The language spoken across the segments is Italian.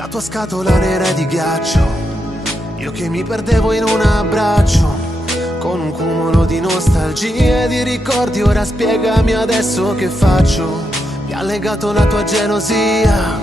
La tua scatola nera di ghiaccio, io che mi perdevo in un abbraccio. Con un cumulo di nostalgie e di ricordi, ora spiegami adesso che faccio. Mi ha legato la tua gelosia,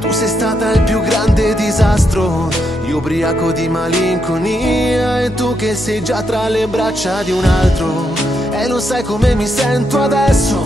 tu sei stata il più grande disastro. Io ubriaco di malinconia e tu che sei già tra le braccia di un altro. E lo sai come mi sento adesso.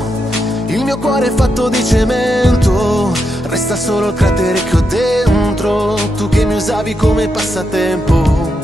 Il mio cuore è fatto di cemento, resta solo il cratere che ho dentro. Tu che mi usavi come passatempo.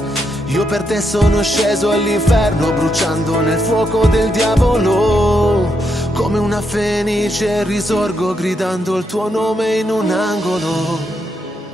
Io per te sono sceso all'inferno, bruciando nel fuoco del diavolo. Come una fenice risorgo gridando il tuo nome in un angolo.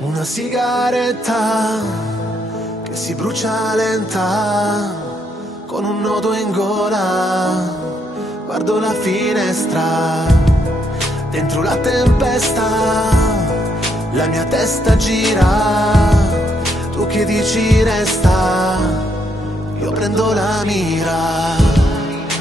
Una sigaretta che si brucia lenta, con un nodo in gola. Guardo la finestra, dentro la tempesta, la mia testa gira tu che dici resta, io prendo la mira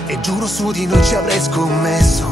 e giuro su di noi ci avrei scommesso,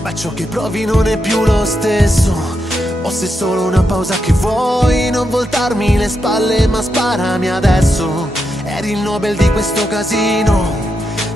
ma ciò che provi non è più lo stesso. O se solo una pausa che vuoi, non voltarmi le spalle, ma sparami adesso. Eri il Nobel di questo casino.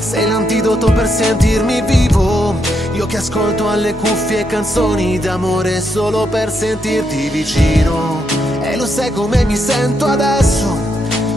Sei l'antidoto per sentirmi vivo. Io che ascolto alle cuffie canzoni d'amore solo per sentirti vicino. E lo sai come mi sento adesso?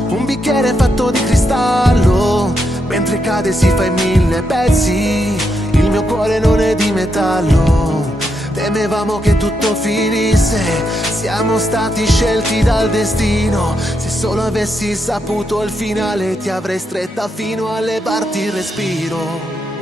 Un bicchiere fatto di cristallo. Mentre cade si fa in mille pezzi. Il mio cuore non è di metallo. Temevamo che tutto finisse, siamo stati scelti dal destino. Se solo avessi saputo il finale, ti avrei stretta fino a levarti il respiro.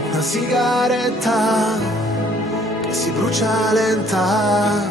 Una sigaretta che si brucia lenta,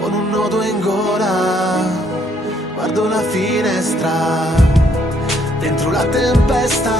con un nodo in gola. Guardo la finestra, dentro la tempesta,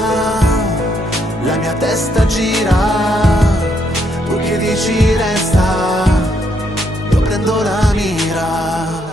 la mia testa gira tu che dici resta, io prendo la mira.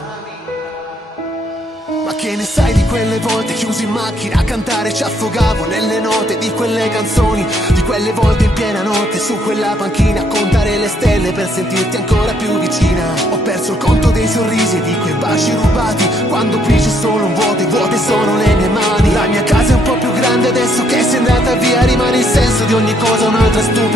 Ma che ne sai di quelle volte chiusi in macchina a cantare ci affogavo nelle note di quelle canzoni, di quelle volte in piena notte su quella panchina a contare le stelle per sentirti ancora più vicina. Ho perso il conto dei sorrisi e di quei baci rubati,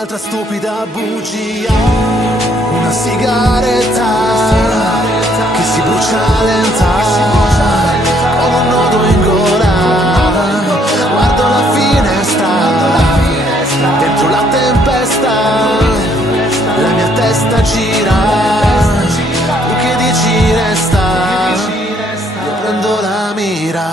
Un'altra stupida bugia, una sigaretta che si brucia lenta